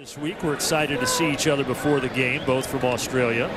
This week, we're excited to see each other before the game, both from Australia.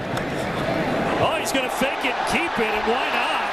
Oh, he's going to fake it and keep it, and why not?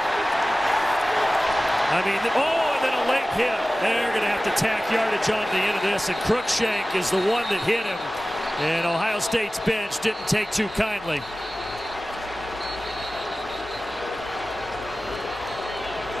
I mean, oh, and then a late hit. They're going to have to tack yardage on the end of this, and Cruickshank is the one that hit him. And Ohio State's bench didn't take too kindly.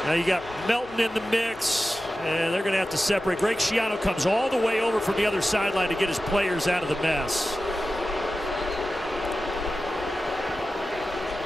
Now you got Melton in the mix, and they're going to have to separate. Greg Schiano comes all the way over from the other sideline to get his players out of the mess.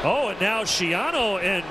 Oh, and now Schiano and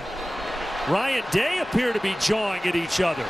Ryan Day appear to be jawing at each other.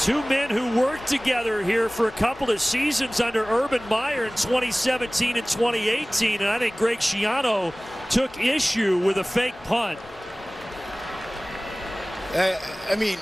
Two men who worked together here for a couple of seasons under Urban Meyer in 2017 and 2018, and I think Greg Schiano took issue with a fake punt. I mean,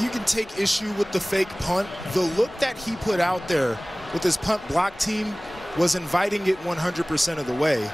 you can take issue with the fake punt. The look that he put out there with his punt block team was inviting it 100% of the way.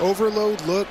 Overload look,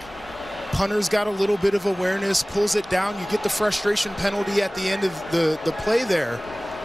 punter's got a little bit of awareness, pulls it down. You get the frustration penalty at the end of the, the play there.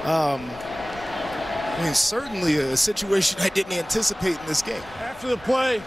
Um, I mean, certainly a situation I didn't anticipate in this game. After the play,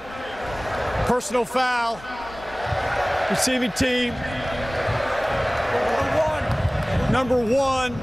personal foul, receiving team. Number one.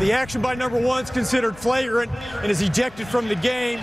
The action by number one is considered flagrant and is ejected from the game.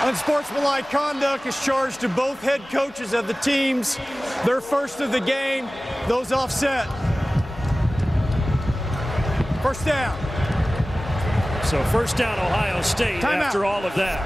Unsportsmanlike conduct is charged to both head coaches of the teams. Their first of the game, those offset. First down. So first down Ohio State Time after out. all of that.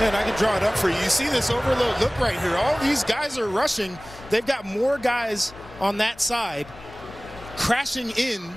And I can draw it up for you. You see this overload look right here. All these guys are rushing. They've got more guys on that side crashing in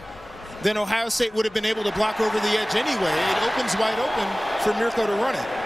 than Ohio State would have been able to block over the edge anyway. It opens wide open for Mirco to run it.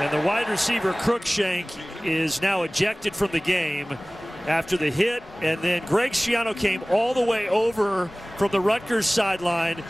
And the wide receiver Cruickshank is now ejected from the game after the hit. And then Greg Schiano came all the way over from the Rutgers sideline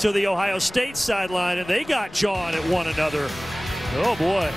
to the Ohio State sideline, and they got jawing at one another. Oh boy.